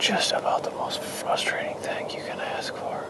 just about the most frustrating thing you can ask for.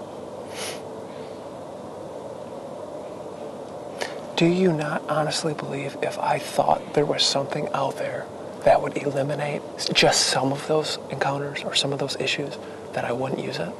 Do you not honestly believe if I thought there was something out there that would eliminate just some of those encounters or some of those issues, that I wouldn't use it?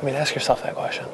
I mean, ask yourself that question.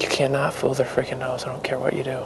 You cannot fool their freaking nose. I don't care what you do.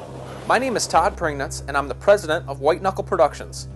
My name is Todd Pringnitz, and I'm the president of White Knuckle Productions.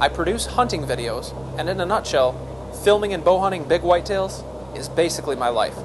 I produce hunting videos, and in a nutshell, filming and bow hunting big whitetails is basically my life.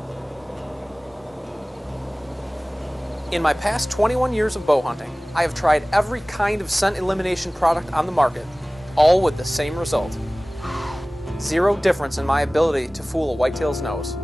In my past 21 years of bow hunting, I have tried every kind of scent elimination product on the market, all with the same result. Zero difference in my ability to fool a whitetail's nose.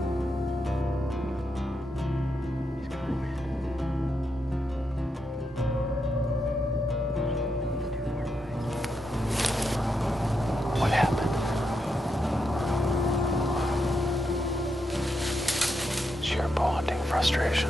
Hunting frustration.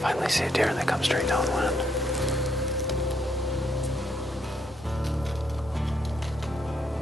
Finally see a deer and they come straight downwind.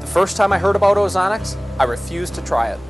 The first time I heard about Ozonics, I refused to try it.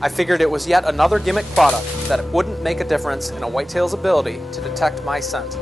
I figured it was yet another gimmick product that it wouldn't make a difference in a whitetail's ability to detect my scent.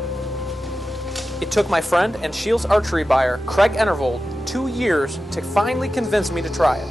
It took my friend and Scheels archery buyer, Craig Enervold, two years to finally convince me to try it.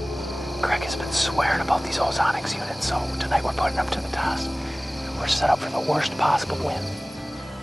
Greg has been swearing about these Ozonics units, so tonight we're putting them to the test. We're set up for the worst possible win.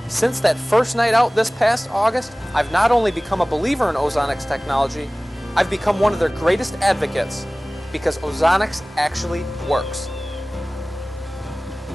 Since that first night out this past August, I've not only become a believer in Ozonics technology, I've become one of their greatest advocates because Ozonics actually works.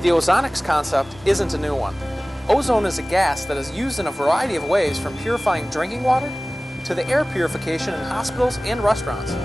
The Ozonics concept isn't a new one. Ozone is a gas that is used in a variety of ways from purifying drinking water to the air purification in hospitals and restaurants.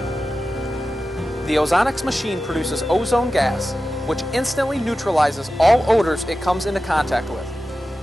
The Ozonics machine produces ozone gas, which instantly neutralizes all odors it comes into contact with.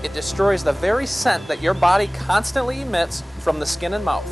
It destroys the very scent that your body constantly emits from the skin and mouth.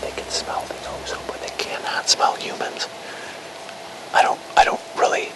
They can smell the ozone, but they cannot smell humans. I don't I don't really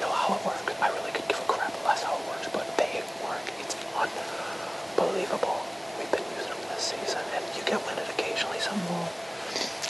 know how it works. I really could give a crap less how it works, but they work. It's unbelievable. We've been using them this season, and you get winded occasionally. Some will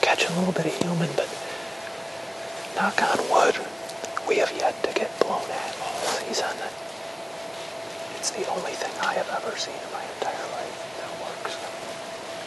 catch a little bit of human, but knock on wood, we have yet to get blown at all season. It's the only thing I have ever seen in my entire life that works.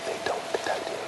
They don't detect you.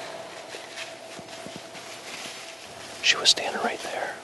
She was standing right there.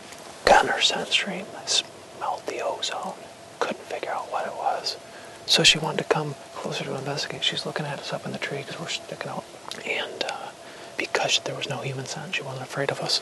Got in her scent stream. I smelled the ozone. Couldn't figure out what it was. So she wanted to come closer to investigate. She's looking at us up in the tree because we're sticking out. Because there was no human scent, she wasn't afraid of us.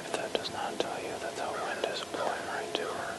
If that does not tell you that the wind is blowing right to her.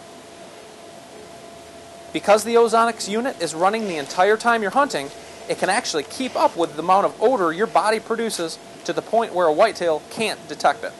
Because the Ozonics unit is running the entire time you're hunting, it can actually keep up with the amount of odor your body produces to the point where a whitetail can't detect it.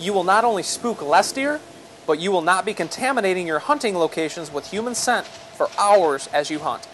You will not only spook less deer, but you will not be contaminating your hunting locations with human scent for hours as you hunt.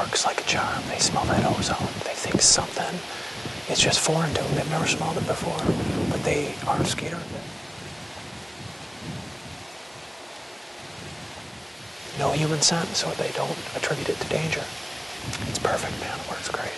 Works like a charm. They smell that ozone. They think something it's just foreign to them. They've never smelled it before, but they aren't scared of it. No human scent, so they don't attribute it to danger. It's perfect, man. It works great.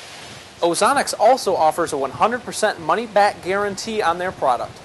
Ozonics also offers a 100% money back guarantee on their product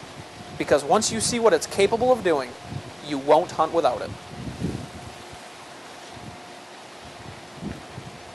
because once you see what it's capable of doing, you won't hunt without it.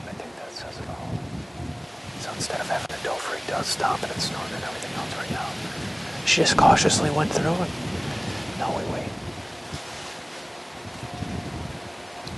I think that says it all. So instead of having a doe freak dust stomping and it's snorting and everything else right now, she just cautiously went through it. Now we wait.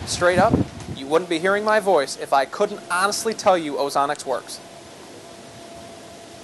Straight up, you wouldn't be hearing my voice if I couldn't honestly tell you Ozonics works.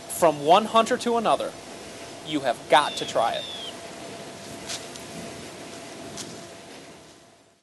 From one hunter to another, you have got to try it.